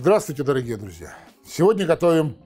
Здравствуйте, дорогие друзья! Сегодня готовим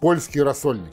польский рассольник.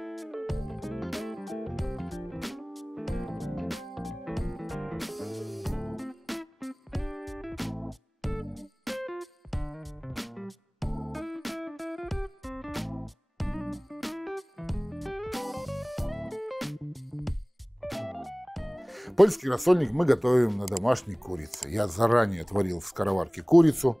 Польский рассольник мы готовим на домашней курице. Я заранее отварил в скороварке курицу.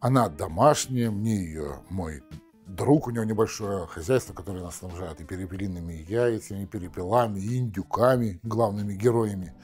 Она домашняя, мне ее мой друг, у него небольшое хозяйство, которое нас снабжает и перепелиными яйцами, и перепелами, и индюками, главными героями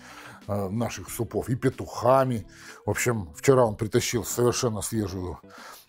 э, наших супов, и петухами. В общем, вчера он притащил совершенно свежую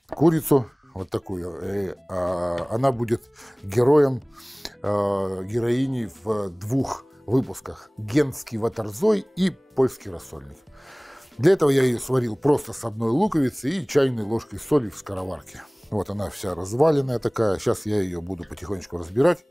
курицу, вот такую. И, а, она будет героем, э, героиней в двух выпусках «Генский ватерзой» и «Польский рассольник». Для этого я ее сварил просто с одной луковицей и чайной ложкой соли в скороварке. Вот она вся разваленная такая. Сейчас я ее буду потихонечку разбирать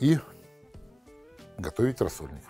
и готовить рассольник.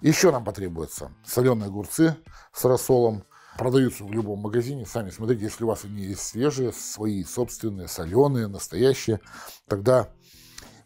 Еще нам потребуются соленые огурцы с рассолом. Продаются в любом магазине. Сами смотрите, если у вас они есть свежие, свои собственные, соленые, настоящие, тогда,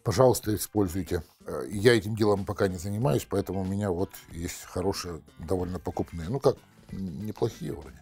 пожалуйста, используйте. Э, я этим делом пока не занимаюсь, поэтому у меня вот есть хорошие, довольно покупные. Ну как, неплохие вроде.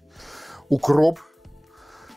Укроп,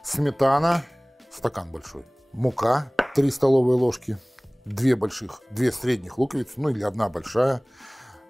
сметана, стакан большой, мука, 3 столовые ложки, две больших, две средних луковицы, ну или одна большая.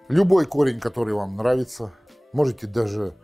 Любой корень, который вам нравится. Можете даже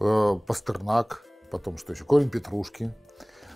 э, пастернак, потом что еще, корень петрушки,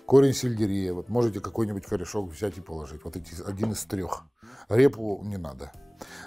корень сельдерея. Вот можете какой-нибудь корешок взять и положить. Вот эти один из трех. Репу не надо.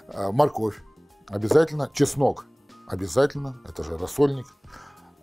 А, морковь обязательно. Чеснок обязательно. Это же рассольник.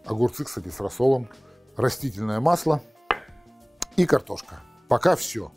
Огурцы, кстати, с рассолом. Растительное масло и картошка. Пока все.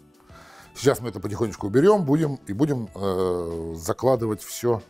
Сейчас мы это потихонечку уберем будем, и будем э, закладывать все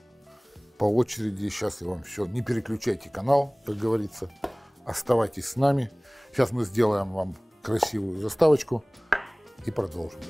по очереди. Сейчас я вам все. Не переключайте канал, как говорится. Оставайтесь с нами. Сейчас мы сделаем вам красивую заставочку и продолжим.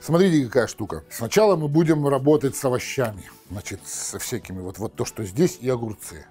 Смотрите, какая штука. Сначала мы будем работать с овощами, значит, со всякими, вот, вот то, что здесь, и огурцы.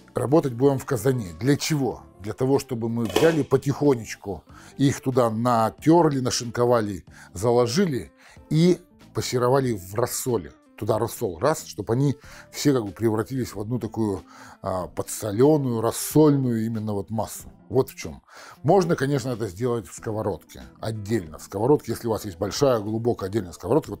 Работать будем в казане. Для чего? Для того, чтобы мы взяли потихонечку, их туда натерли, нашинковали, заложили и пассеровали в рассоле туда рассол, раз, чтобы они все как бы превратились в одну такую а, подсоленую, рассольную именно вот массу. Вот в чем. Можно, конечно, это сделать в сковородке, отдельно. В сковородке, если у вас есть большая, глубокая отдельная сковородка, вот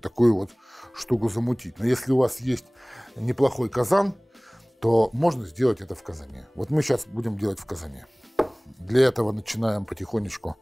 такую вот штуку замутить. Но если у вас есть неплохой казан, то можно сделать это в казане. Вот мы сейчас будем делать в казане. Для этого начинаем потихонечку,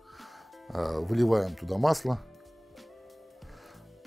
э, выливаем туда масло,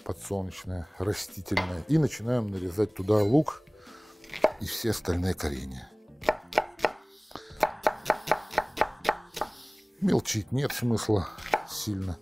подсолнечное, растительное. И начинаем нарезать туда лук и все остальные коренья. Мелчить нет смысла сильно.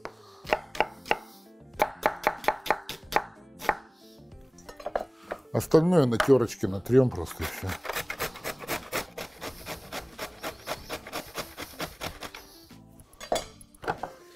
Остальное на терочке натрем просто и все.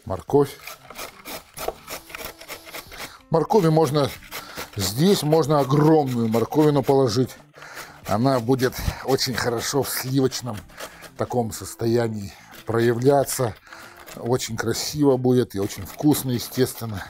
Морковь. Моркови можно здесь, можно огромную морковину положить. Она будет очень хорошо в сливочном таком состоянии проявляться. Очень красиво будет и очень вкусно, естественно.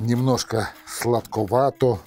Немножко сладковато.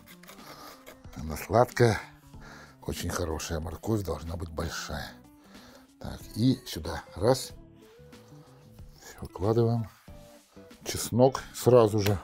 Она сладкая. Очень хорошая морковь должна быть большая. Так, и сюда. Раз. Все, выкладываем. Чеснок сразу же.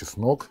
Чеснок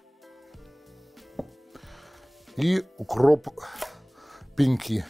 и укроп пеньки.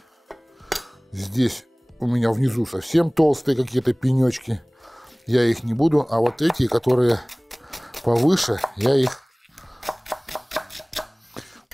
Здесь у меня внизу совсем толстые какие-то пенечки. Я их не буду, а вот эти, которые повыше, я их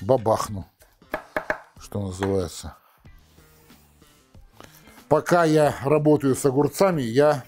бабахну, что называется. Пока я работаю с огурцами, я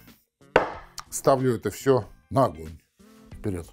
ставлю это все на огонь. Вперед.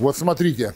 Вот смотрите,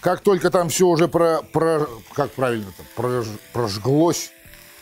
как только там все уже про, про как правильно прож, прожглось,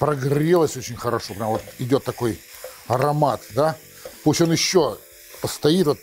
прогрелась очень хорошо. Прям вот идет такой аромат, да. Пусть он еще постоит, вот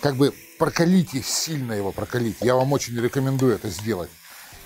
как бы прокалите, сильно его прокалите. Я вам очень рекомендую это сделать.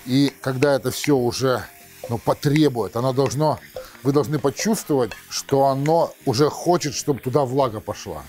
И когда это все уже ну, потребует, оно должно, вы должны почувствовать, что оно уже хочет, чтобы туда влага пошла.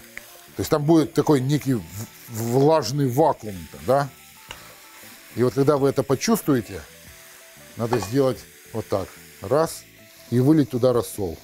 То есть там будет такой некий влажный вакуум, да? И вот когда вы это почувствуете, надо сделать вот так. Раз. И вылить туда рассол.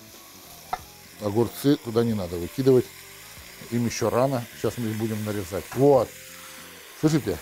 Огурцы туда не надо выкидывать. Им еще рано. Сейчас мы их будем нарезать. Вот. Слышите?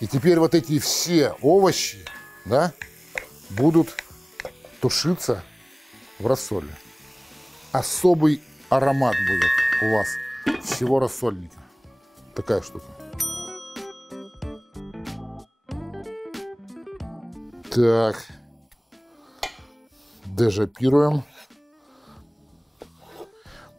И теперь вот эти все овощи, да, будут тушиться в рассоле. Особый аромат будет у вас всего рассольника. Такая штука. Так. Дежапируем.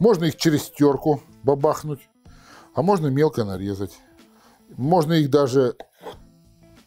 Можно их через терку бабахнуть, а можно мелко нарезать. Можно их даже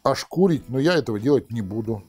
ошкурить, но я этого делать не буду.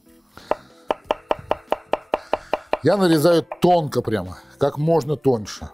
Я нарезаю тонко прямо, как можно тоньше.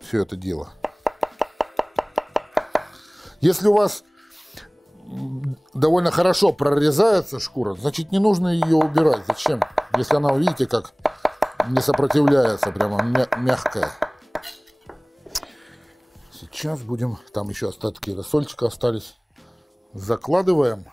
Все это дело. Если у вас довольно хорошо прорезается шкура, значит не нужно ее убирать. Зачем? Если она, видите, как не сопротивляется, прямо мягкая. Сейчас будем, там еще остатки рассольчика остались, закладываем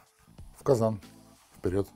в казан. Вперед.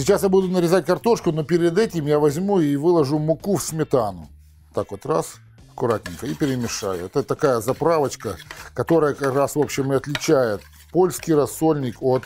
Сейчас я буду нарезать картошку, но перед этим я возьму и выложу муку в сметану. Так вот раз, аккуратненько, и перемешаю. Это такая заправочка, которая как раз, в общем, и отличает польский рассольник от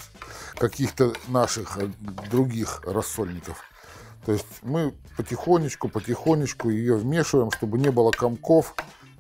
каких-то наших э, других рассольников. То есть мы потихонечку, потихонечку ее вмешиваем, чтобы не было комков,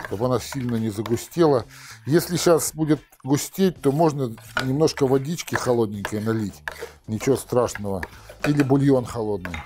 чтобы она сильно не загустела. Если сейчас будет густеть, то можно немножко водички холодненькой налить. Ничего страшного. Или бульон холодный.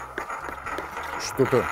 Что-то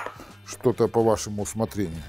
что, -то, по вашему усмотрению.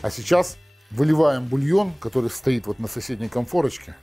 А сейчас выливаем бульон, который стоит вот на соседней комфорочке,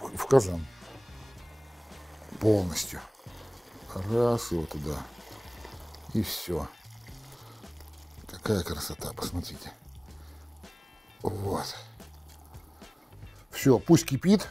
в казан. Полностью. Раз его туда. И все. Какая красота, посмотрите. Вот. Все, пусть кипит.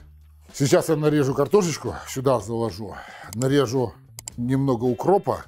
Сейчас я нарежу картошечку, сюда заложу. Нарежу немного укропа.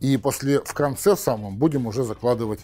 И после, в конце самом, будем уже закладывать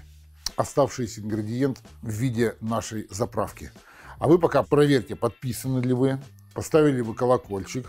оставшийся ингредиент в виде нашей заправки. А вы пока проверьте, подписаны ли вы, поставили вы колокольчик,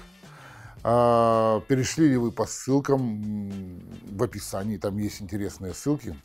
а, перешли ли вы по ссылкам в описании, там есть интересные ссылки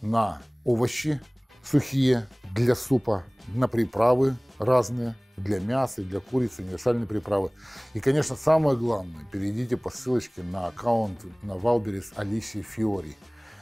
на овощи сухие для супа, на приправы разные, для мяса, для курицы, универсальные приправы. И, конечно, самое главное, перейдите по ссылочке на аккаунт на Валберис Алисии Фиори.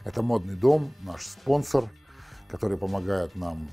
Это модный дом, наш спонсор, который помогает нам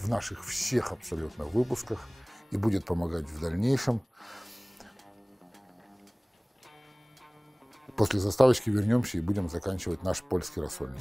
в наших всех абсолютно выпусках и будет помогать в дальнейшем. После заставочки вернемся и будем заканчивать наш польский рассольник.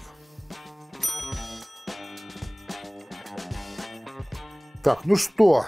Так, ну что,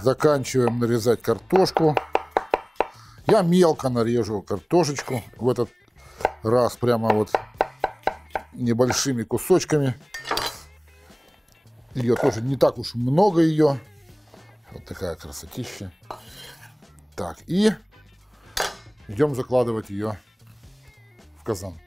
заканчиваем нарезать картошку. Я мелко нарежу картошечку в этот раз, прямо вот небольшими кусочками. Ее тоже не так уж много ее. Вот такая красотища. Так, и идем закладывать ее в казан.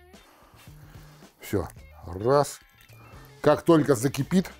Все, раз. Как только закипит,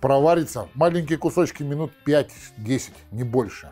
проварится маленькие кусочки минут 5-10, не больше.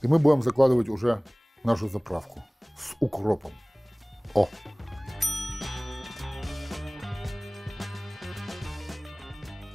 И мы будем закладывать уже нашу заправку с укропом. О!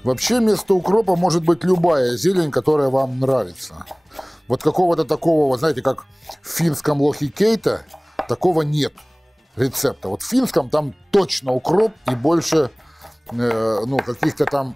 Вообще вместо укропа может быть любая зелень, которая вам нравится. Вот какого-то такого, вот знаете, как в финском лохи кейта, такого нет рецепта. Вот в финском там точно укроп и больше э, ну, каких-то там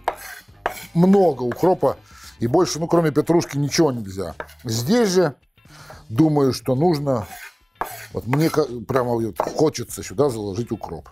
много укропа и больше, ну, кроме петрушки, ничего нельзя. Здесь же думаю, что нужно Вот мне прямо вот хочется сюда заложить укроп.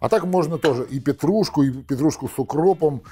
А так можно тоже и петрушку, и петрушку с укропом.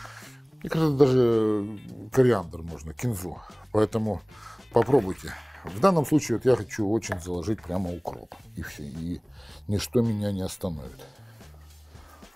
И, кажется, даже кориандр можно, кинзу. Поэтому попробуйте. В данном случае вот я хочу очень заложить прямо укроп. И все. И ничто меня не остановит.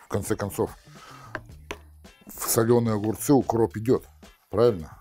В конце концов, в соленые огурцы укроп идет. Правильно?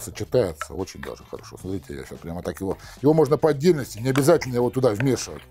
Сочетается очень даже хорошо. Смотрите, я сейчас прямо так его... Его можно по отдельности, не обязательно его туда вмешивать.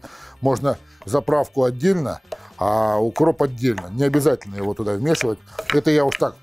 Можно заправку отдельно, а укроп отдельно. Не обязательно его туда вмешивать. Это я уж так,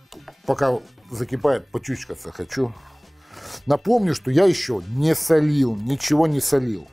пока закипает, почучкаться хочу. Напомню, что я еще не солил, ничего не солил.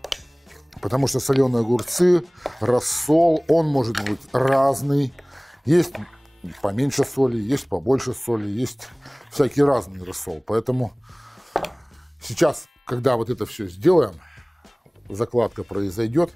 Потому что соленые огурцы, рассол, он может быть разный. Есть поменьше соли, есть побольше соли, есть всякий разный рассол. Поэтому сейчас, когда вот это все сделаем, закладка произойдет,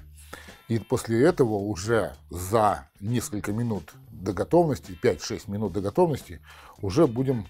и после этого уже за несколько минут до готовности, 5-6 минут до готовности, уже будем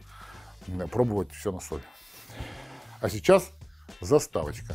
пробовать все на соль. А сейчас заставочка.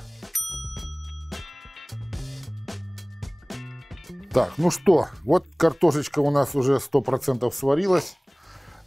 Так, ну что, вот картошечка у нас уже 100% сварилась.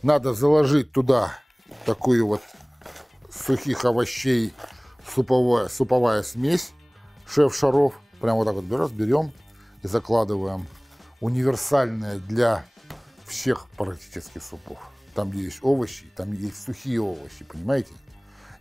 Надо заложить туда такую вот сухих овощей суповая, суповая смесь шеф-шаров. Прям вот так вот берем, берем и закладываем. Универсальная для всех практически супов. Там есть овощи, там есть сухие овощи, понимаете?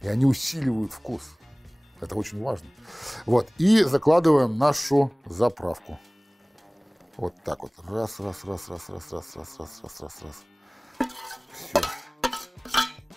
И они усиливают вкус. Это очень важно. Вот. И закладываем нашу заправку. Вот так вот. Раз, раз, раз, раз, раз, раз, раз, раз, раз, раз, раз. Все.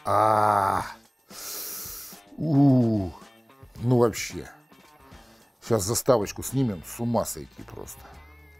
А, у, ну вообще. Сейчас заставочку снимем, с ума сойти просто.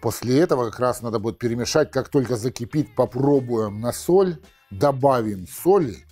После этого как раз надо будет перемешать, как только закипит, попробуем на соль, добавим соли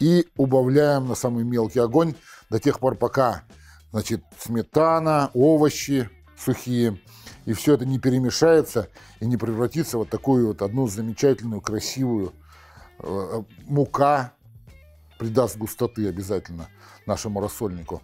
и убавляем на самый мелкий огонь до тех пор, пока значит, сметана, овощи сухие, и все это не перемешается и не превратится в вот такую вот одну замечательную, красивую э, мука, придаст густоты обязательно нашему рассольнику.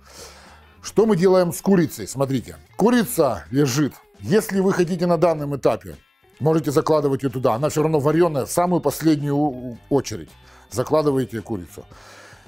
Что мы делаем с курицей? Смотрите, курица лежит. Если вы хотите на данном этапе, можете закладывать ее туда. Она все равно вареная в самую последнюю очередь закладываете курицу.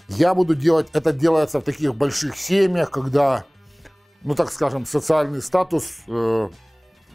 Я буду делать, это делается в таких больших семьях, когда, ну так скажем, социальный статус э,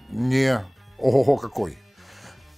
не ого-го какой.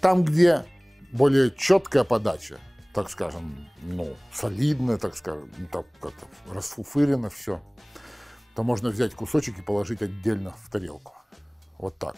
Там, где более четкая подача, так скажем, ну, солидная, так скажем, ну, так как-то расфуфырено все, то можно взять кусочек и положить отдельно в тарелку. Вот так.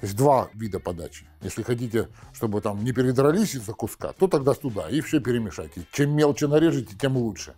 То есть два вида подачи. Если хотите, чтобы там не передрались из-за куска, то тогда туда и все перемешайте. Чем мелче нарежете, тем лучше.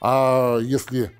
А если,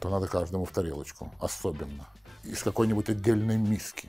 то надо каждому в тарелочку, особенно. Из какой-нибудь отдельной миски.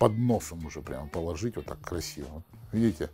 Под носом уже прям положить вот так красиво. Видите?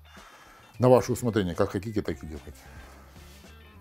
На ваше усмотрение, как хотите, так и делайте.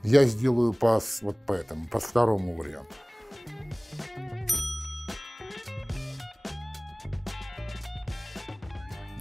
Я сделаю по, вот по этому, по второму варианту.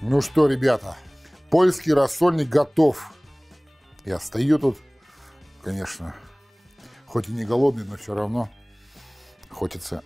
Ну что, ребята, польский рассольник готов. Я стою тут, конечно, хоть и не голодный, но все равно хочется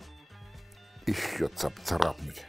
еще царапнуть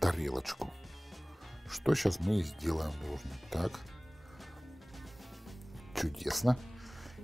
тарелочку. Что сейчас мы сделаем должны? Так. Чудесно.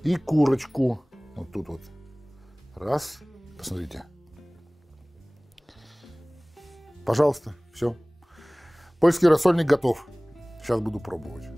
И курочку. Вот тут вот. Раз. Посмотрите. Пожалуйста, все. Польский рассольник готов. Сейчас буду пробовать.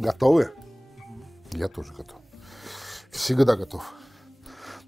Готовы? Я тоже готов. Всегда готов.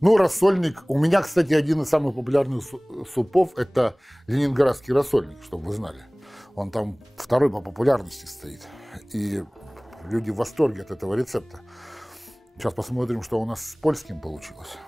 Ну, рассольник. У меня, кстати, один из самых популярных супов – это ленинградский рассольник, чтобы вы знали. Он там второй по популярности стоит. И люди в восторге от этого рецепта. Сейчас посмотрим, что у нас с польским получилось.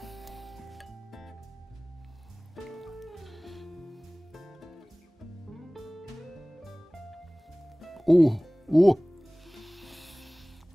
У, у,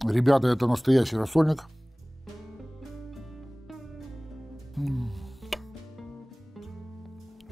Ребята, это настоящий рассольник.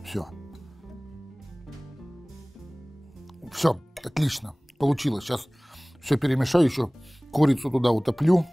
Все. Все, отлично. Получилось. Сейчас все перемешаю, еще курицу туда утоплю.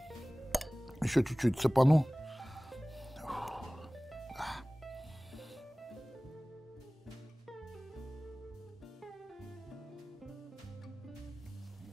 Еще чуть-чуть цепану.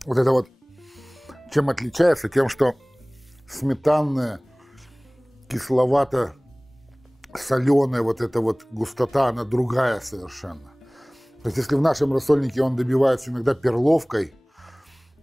Вот это вот чем отличается? Тем, что сметанная, кисловато соленая вот эта вот густота, она другая совершенно. То есть если в нашем рассольнике он добивается иногда перловкой,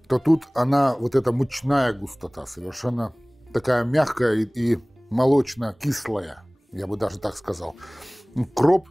то тут она, вот эта мучная густота, совершенно такая мягкая и, и молочно-кислая, я бы даже так сказал. Кроп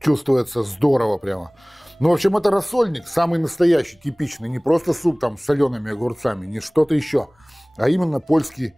чувствуется здорово прямо. Ну, в общем, это рассольник, самый настоящий, типичный. Не просто суп там с солеными огурцами, не что-то еще, а именно польский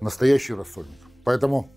настоящий рассольник. Поэтому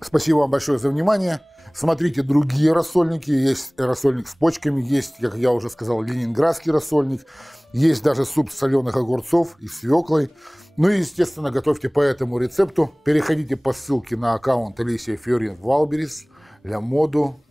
спасибо вам большое за внимание. Смотрите другие рассольники. Есть рассольник с почками, есть, как я уже сказал, ленинградский рассольник. Есть даже суп с соленых огурцов и свеклой. Ну и, естественно, готовьте по этому рецепту. Переходите по ссылке на аккаунт Алисия Фьорин Валберис, Ля Моду,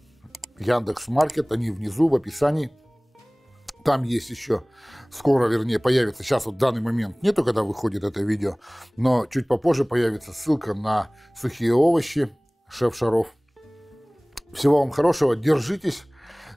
Яндекс Маркет, они внизу в описании. Там есть еще, скоро, вернее, появится, сейчас вот в данный момент нету, когда выходит это видео, но чуть попозже появится ссылка на сухие овощи, шеф Шаров. Всего вам хорошего, держитесь,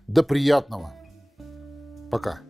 до приятного. Пока.